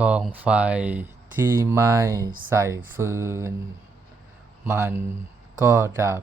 กองไฟที่ไม่ใส่ฟืน มันก็ดับ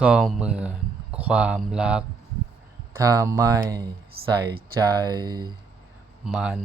ก็เหมือนความรัก ถ้าไม่ใส่ใจ มัน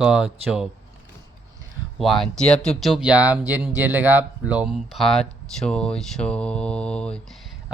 ก็จบ หวานเจี๊ยบจุบจุบยามเย็นเย็นเลยครับ ลมพัดโชยโชย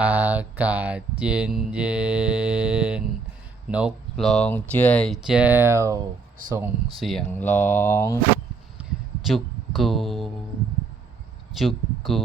อากาศเย็นเย็นนกร้องเจ้ยแจ้ว ส่งเสียงร้อง จุกกู จุกกู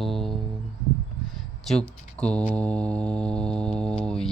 จุกกู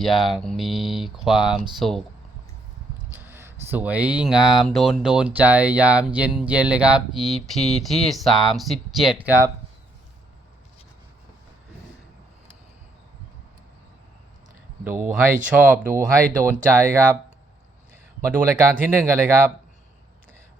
อย่างมีความสุข สวยงามโดนโดนใจยามเย็นเย็นเลยครับ EP ที่ 37 ครับดูให้ชอบดูให้โดนใจครับ มาดูรายการที่หนึ่งกันเลยครับ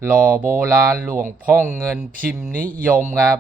หล่อโบราณหลวงพ่องเงินพิมพ์นิยมครับ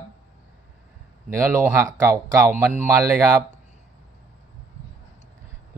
เนื้อโลหะเก่าๆมันๆเลยครับ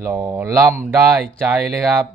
หล่อล่ำได้ใจเลยครับ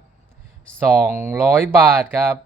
200 บาทครับ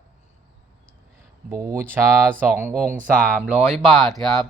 บูชา 2 องค์ 300 บาทครับ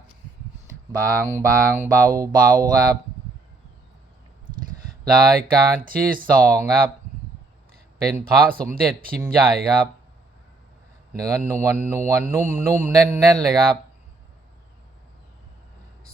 บางบางเบาเบาครับ รายการที่สองครับ เป็นพระสมเด็จพิมพ์ใหญ่ครับ เนื้อนวลนวลนุ่มนุ่มแน่นแน่นเลยครับ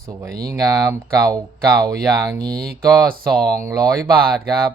สวยงามเก่าเก่าอย่างนี้ก็ 200 บาทครับ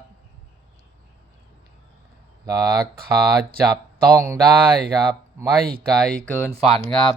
ราคาจับต้องได้ครับ ไม่ไกลเกินฝันครับ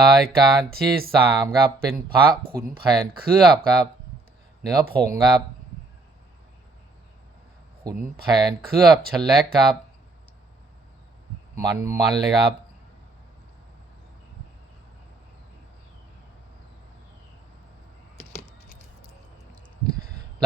รายการที่ 3 ครับ เป็นพระขุนแผนเคลือบครับ เนื้อผงครับ ขุนแผนเคลือบชะแลกครับ มันมันเลยครับ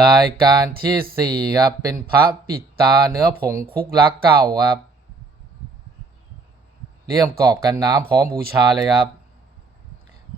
รายการที่ 4 ครับ เป็นพระปิดตาเนื้อผงคุกลักเก่าครับเลี่ยมกรอบกันน้ำพร้อมบูชาเลยครับ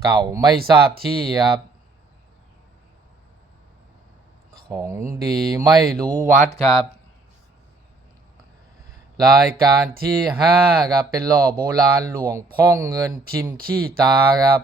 เก่าไม่ทราบที่ครับ ของดีไม่รู้วัดครับ รายการที่5ครับเป็นหล่อโบราณหลวงพ่องเงินพิมพ์ขี้ตาครับ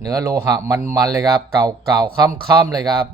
เนื้อโลหะมันๆเลยครับ เก่าๆค่ำๆเลยครับ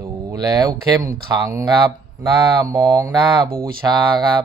ดูแล้วเข้มขังครับ หน้ามองหน้าบูชาครับ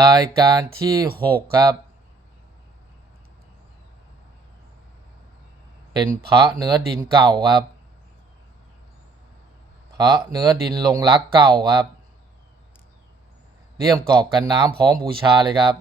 รายการที่ 6 ครับ เป็นพระเนื้อดินเก่าครับ พระเนื้อดินลงรักเก่าครับเลี่ยมกรอบกันน้ำพร้อมบูชาเลยครับ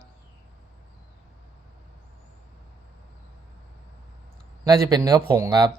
น่าจะเป็นเนื้อผงครับ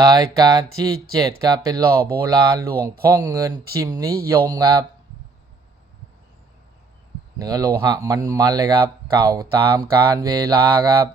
รายการที่ 7 ครับเป็นหล่อโบราณหลวงพ่องเงินพิมพ์นิยมครับ เนื้อโลหะมันๆเลยครับ เก่าตามการเวลาครับ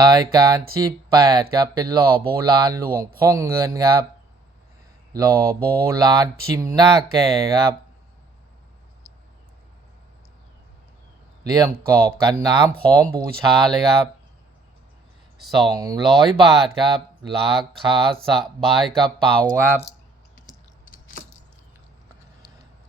รายการที่ 8 ครับ เป็นหล่อโบราณหลวงพ่องเงินครับ หล่อโบราณพิมพ์หน้าแก่ครับเลี่ยมกรอบกันน้ำพร้อมบูชาเลยครับ 200 บาทครับ ราคาสบายกระเป๋าครับ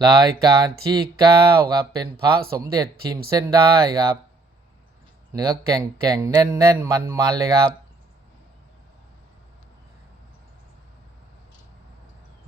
รายการที่ 9 ครับ เป็นพระสมเด็จพิมพ์เส้นได้ครับ เนื้อแก่งแก่งแน่นแน่นมันมันเลยครับ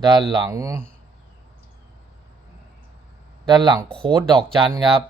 ด้านหลัง ด้านหลังโค้ดดอกจันครับ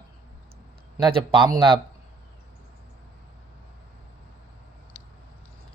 น่าจะปั๊มครับ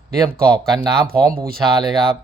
เลี่ยมกรอบกันน้ำพร้อมบูชาเลยครับ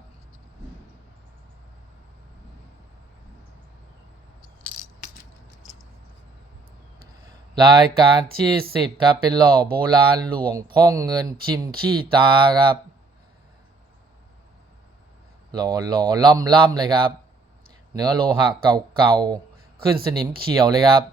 รายการที่ 10 ครับ เป็นหล่อโบราณหลวงพ่องเงินพิมพ์ขี้ตาครับ หล่อหล่อล่ำล่ำเลยครับ เนื้อโลหะเก่าๆ ขึ้นสนิมเขียวเลยครับ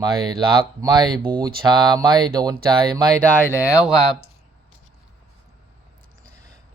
ไม่รักไม่บูชาไม่โดนใจไม่ได้แล้วครับ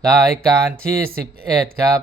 รายการที่ 11 ครับ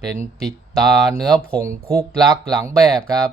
เป็นปิดตาเนื้อผงคุกลักหลังแบบครับ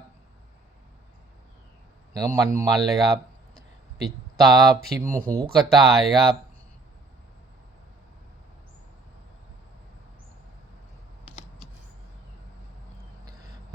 เนื้อมันๆเลยครับ ปิดตาพิมพ์หูกระต่ายครับ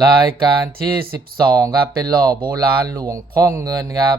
รายการที่ 12ครับเป็นหล่อโบราณหลวงพ่องเงินครับ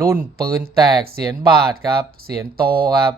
รุ่นปืนแตกเสียนบาทครับเสียนโตครับ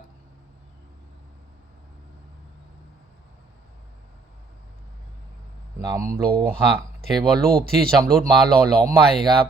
นำโลหะ เทวรูปที่ชำรุดมาหล่อหลอมใหม่ครับ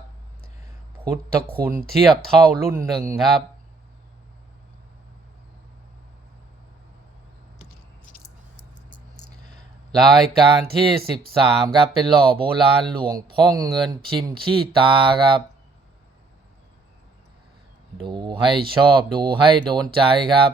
พุทธคุณเทียบเท่ารุ่นหนึ่งครับ รายการที่ 13ครับเป็นหล่อโบราณหลวงพ่องเงินพิมพ์ขี้ตาครับ ดูให้ชอบดูให้โดนใจครับ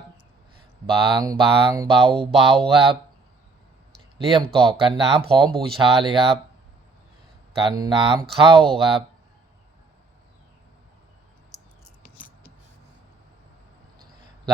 บางบางเบาเบาครับเลี่ยมกรอบกันน้ำพร้อมบูชาเลยครับ กันน้ำเข้าครับ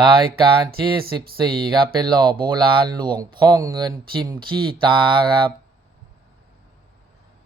รายการที่ 14 ครับ เป็นหล่อโบราณหลวงพ่องเงินพิมพ์ขี้ตาครับ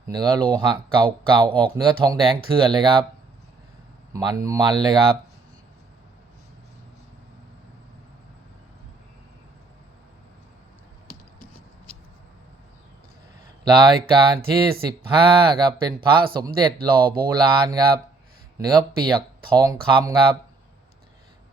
เนื้อโลหะเก่าๆ ออกเนื้อทองแดงเถื่อนเลยครับ มันๆเลยครับ รายการที่ 15 ครับ เป็นพระสมเด็จหล่อโบราณครับ เนื้อเปียกทองคำครับ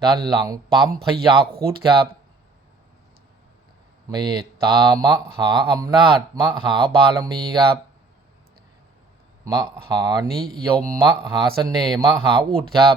ด้านหลังปั๊มพญาคุดครับ เมตตามหาอำนาจ มหาบารมีครับ มหานิยม มหาเสน่ห์มหาอุดครับ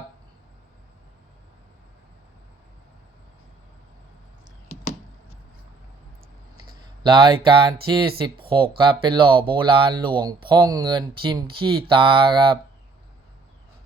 รายการที่ 16 ครับ เป็นหล่อโบราณหลวงพ่องเงินพิมพ์ขี้ตาครับ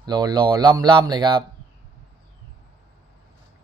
หล่อหล่อล่ำล่ำเลยครับ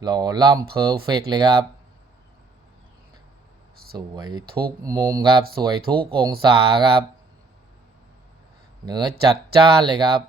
หล่อล่ำเพอร์เฟกเลยครับ สวยทุกมุมครับ สวยทุกองศาครับ เนื้อจัดจ้านเลยครับ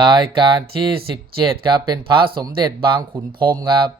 รายการที่ 17 ครับ เป็นพระสมเด็จบางขุนพรมครับ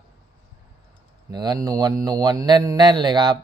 เนื้อนวลนวลแน่นแน่นเลยครับ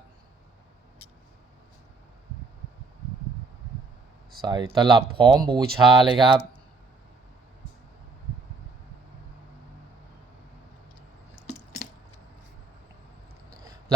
ใส่ตลับพร้อมบูชาเลยครับ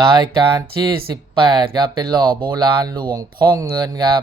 รายการที่ 18 ครับ เป็นหล่อโบราณหลวงพ่องเงินครับ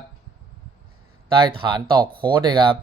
ใต้ฐานตอกโค้ดเลยครับ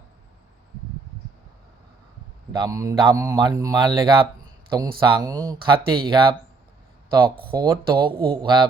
ดำดำมันมันเลยครับ ตรงสังคติครับ ตอกโค้ดตัวอุครับ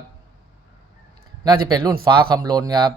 น่าจะเป็นรุ่นฟ้าคำลนครับ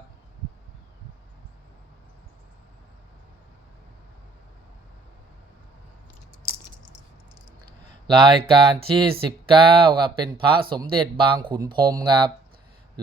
รายการที่ 19ครับเป็นพระสมเด็จบางขุนพรมครับ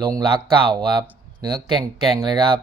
ลงรักเก่าครับ เนื้อแก่งแก่งๆเลยครับ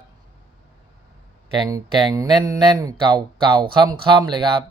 แก่งแก่งๆแน่นแน่นๆเก่าเก่าค่ำค่ำๆเลยครับ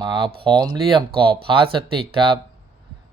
มาพร้อมเลี่ยมกรอบพลาสติกครับ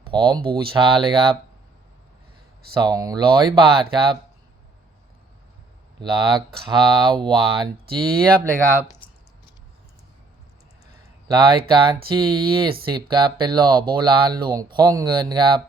พร้อมบูชาเลยครับ 200 บาทครับ ราคาหวานเจี๊ยบเลยครับ รายการที่ 20ครับเป็นหล่อโบราณหลวงพ่องเงินครับ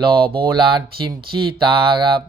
หล่อโบราณพิมพ์ขี้ตาครับ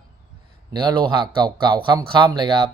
เนื้อโลหะเก่าๆค่ำๆเลยครับ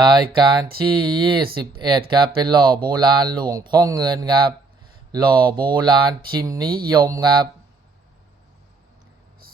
รายการที่ 21ครับเป็นหล่อโบราณหลวงพ่อเงินครับ หล่อโบราณพิมพ์นิยมครับ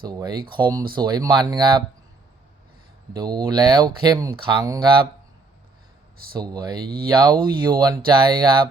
สวยคมสวยมันครับ ดูแล้วเข้มขังครับ สวยเย้ายวนใจครับ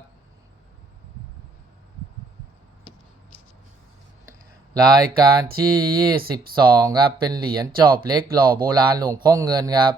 รายการที่ 22 ครับ เป็นเหรียญจอบเล็กหล่อโบราณหลวงพ่อเงินครับ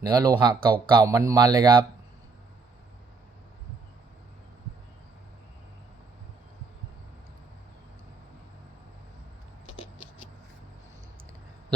เนื้อโลหะเก่าๆมันๆเลยครับ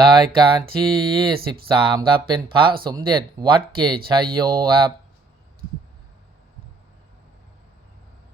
รายการที่ 23 ครับ เป็นพระสมเด็จวัดเกตชัยโยครับ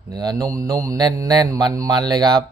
เนื้อนุ่มๆแน่นๆมันๆเลยครับ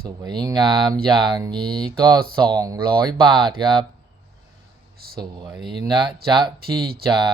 สวยงามอย่างนี้ก็สองร้อยบาทครับ สวยนะจ๊ะพี่จ๋า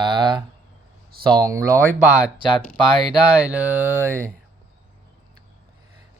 สองร้อยบาทจัดไปได้เลย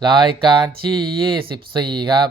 รายการที่ยี่สิบสี่ครับ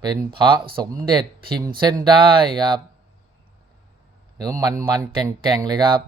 เป็นพระสมเด็จพิมพ์เส้นได้ครับเนื้อมันมันๆแก่งๆเลยครับ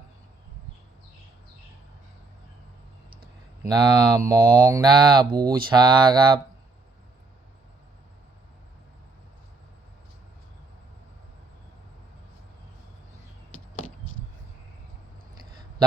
หน้ามองหน้าบูชาครับ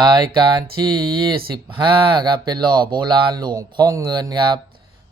รายการที่ 25 ครับ เป็นหล่อโบราณหลวงพ่อเงินครับ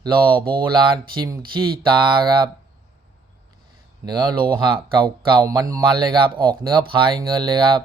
หล่อโบราณพิมพ์ขี้ตาครับ เนื้อโลหะเก่าๆมันๆเลยครับ ออกเนื้อพายเงินเลยครับ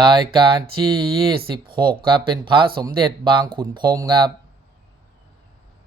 รายการที่ 26ครับเป็นพระสมเด็จบางขุนพรมครับ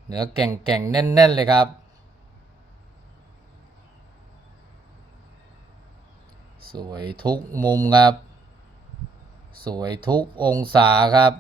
เนื้อแก่งๆ แน่นๆ เลยครับ สวยทุกมุมครับ สวยทุกองศาครับ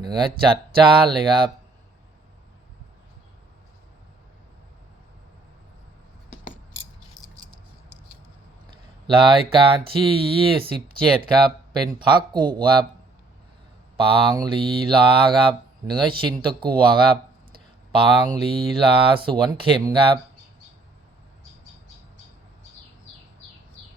เนื้อจัดจ้านเลยครับ รายการที่ 27 ครับ เป็นพักกุครับ ปางลีลาครับเนื้อชินตะกัวครับ ปางลีลาสวนเข็มครับ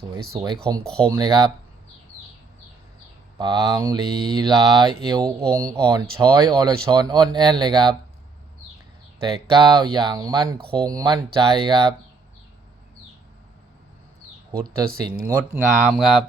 สวยสวยคม ๆ เลยครับ ปางลีลาเอวองอ่อนช้อยอรชรอ้อนแอนเลยครับ แต่ก้าวอย่างมั่นคงมั่นใจครับ พุทธศิลป์งดงามครับ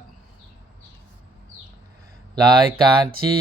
รายการที่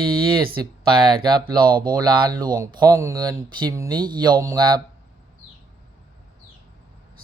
28 ครับ หล่อโบราณหลวงพ่องเงินพิมพ์นิยมครับ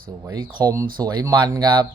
สวยคมสวยมันครับ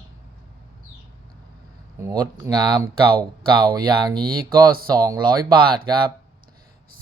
งดงามเก่าเก่าๆอย่างนี้ก็ 200 บาทครับ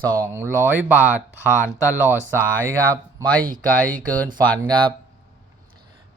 200 บาทผ่านตลอดสายครับ ไม่ไกลเกินฝันครับ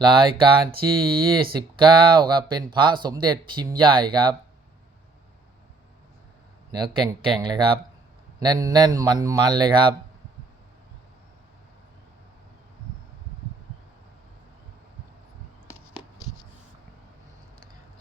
รายการที่ 29 ครับ เป็นพระสมเด็จพิมพ์ใหญ่ครับเนื้อแก่งๆเลยครับ แน่นๆมันๆเลยครับ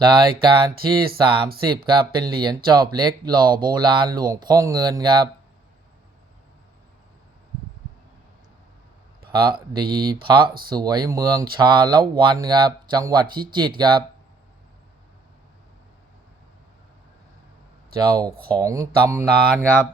รายการที่ 30 ครับ เป็นเหรียญจอบเล็กหล่อโบราณหลวงพ่อเงินครับ พระดีพระสวยเมืองชาละวันครับ จังหวัดพิจิตรครับ เจ้าของตำนานครับ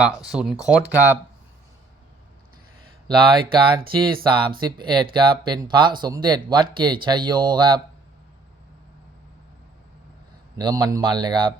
กะสุนคตครับ รายการที่ 31 ครับ เป็นพระสมเด็จวัดเกตชยโยครับ เนื้อมันๆเลยครับ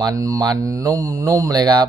มันมันนุ่มนุ่มๆเลยครับ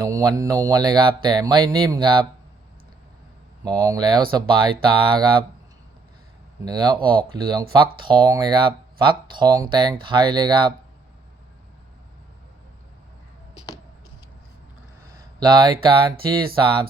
นวลนวลเลยครับ แต่ไม่นิ่มครับ มองแล้วสบายตาครับ เนื้อออกเหลืองฟักทองเลยครับ ฟักทองแตงไทยเลยครับ รายการที่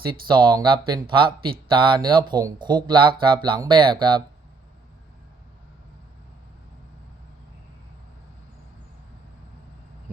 32 ครับ เป็นพระปิดตาเนื้อผงคุกลักครับ หลังแบบครับ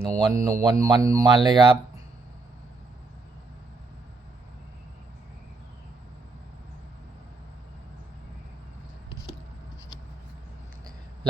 นวลนวลมันมันเลยครับ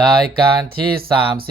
รายการที่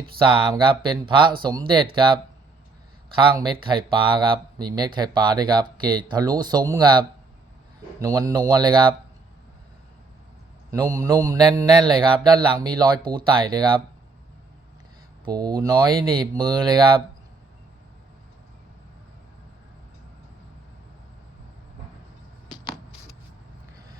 33 ครับ เป็นพระสมเด็จครับ ข้างเม็ดไข่ปลาครับ มีเม็ดไข่ปลาด้วยครับ เกตทะลุซุ้มครับ นวลนวลเลยครับ นุ่มนุ่มแน่นแน่นเลยครับ ด้านหลังมีรอยปูไต่เลยครับ ปูน้อยหนีบมือเลยครับ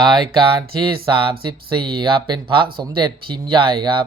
รายการที่ 34 ครับ เป็นพระสมเด็จพิมพ์ใหญ่ครับ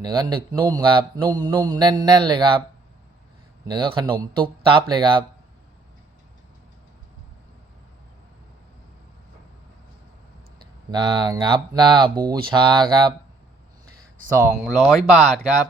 เนื้อหนึกนุ่มครับ นุ่มนุ่มแน่นแน่นเลยครับ เนื้อขนมตุ๊บตับเลยครับหน้างับหน้าบูชาครับ 200 บาทครับ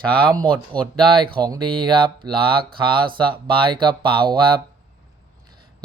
ช้าหมดอดได้ของดีครับ ราคาสบายกระเป๋าครับ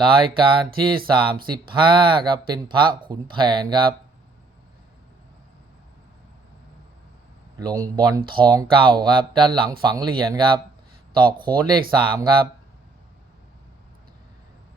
รายการที่ 35ครับเป็นพระขุนแผนครับ ลงบอลทองเก่าครับ ด้านหลังฝังเหรียญครับ ต่อโค้ดเลข 3 ครับ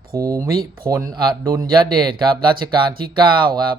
ภูมิพลอดุลยเดชครับรัชกาลที่ 9 ครับ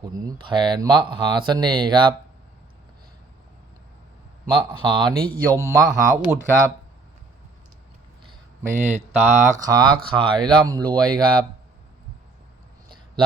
ขุนแผนมหาเสน่ห์ครับ มหานิยมมหาอุดครับ เมตตาค้าขายร่ำรวยครับ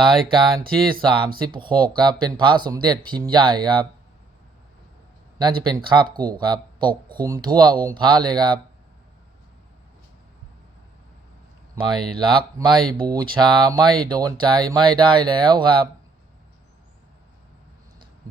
รายการที่ 36ครับเป็นพระสมเด็จพิมพ์ใหญ่ครับ น่าจะเป็นคาบกุครับ ปกคลุมทั่วองค์พระเลยครับไม่รักไม่บูชาไม่โดนใจไม่ได้แล้วครับ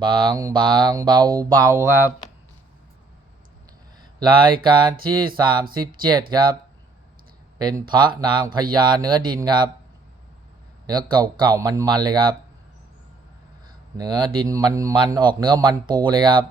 บางบางเบาเบาครับ รายการที่ 37 ครับ เป็นพระนางพญาเนื้อดินครับ เนื้อเก่าๆมันๆเลยครับ เนื้อดินมันๆออกเนื้อมันปูเลยครับ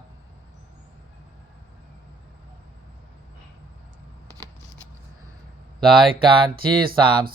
รายการที่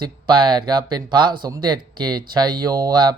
38 ครับ เป็นพระสมเด็จเกตชัยโยครับ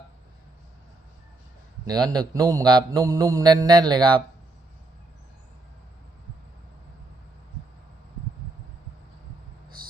เนื้อหนึกนุ่มครับ นุ่มๆแน่น ๆ เลยครับ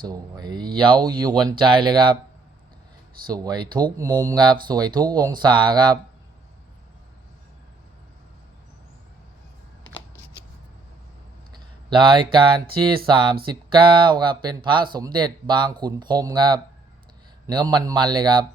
สวยเย้ายวนใจเลยครับ สวยทุกมุมครับ สวยทุกองศาครับรายการที่ 39 ครับ เป็นพระสมเด็จบางขุนพรมครับ เนื้อมัน ๆ เลยครับ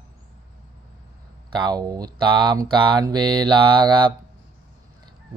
เก่าตามการเวลาครับ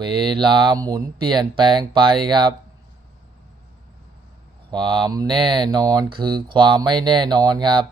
เวลาหมุนเปลี่ยนแปลงไปครับ ความแน่นอนคือความไม่แน่นอนครับ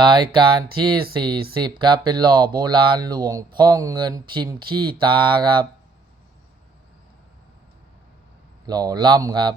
รายการที่ 40 ครับ เป็นหล่อโบราณหลวงพ่องเงินพิมพ์ขี้ตาครับ หล่อล่ำครับ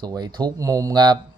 สวยทุกมุมครับ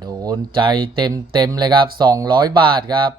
โดนใจเต็มเต็มๆเลยครับ 200 บาทครับ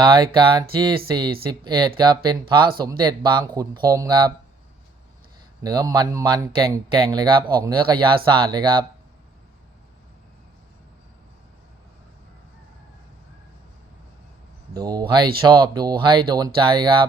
รายการที่ 41 ครับ เป็นพระสมเด็จบางขุนพรมครับ เนื้อมันมันๆแก่งแก่งๆเลยครับ ออกเนื้อกระยาศาสตร์เลยครับดูให้ชอบดูให้โดนใจครับ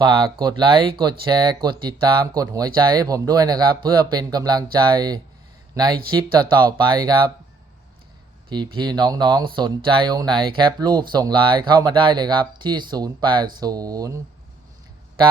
ฝากกดไลค์กดแชร์ กดติดตามกดหัวใจให้ผมด้วยนะครับ เพื่อเป็นกำลังใจในคลิปต่อๆไปครับ พี่ๆน้องๆสนใจองค์ไหนแคปรูปส่งไลน์เข้ามาได้เลยครับที่ 080 953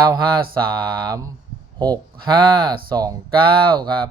6529 ครับ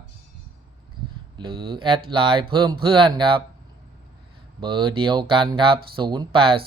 หรือแอดไลน์เพิ่มเพื่อนครับ เบอร์เดียวกันครับ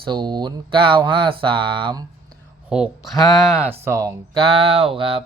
080 953 6529ครับ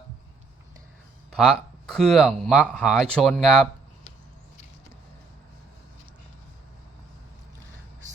พระเครื่องมหาชนครับ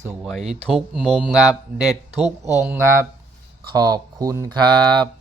สวยทุกมุมครับ เด็ดทุกองค์ครับ ขอบคุณครับ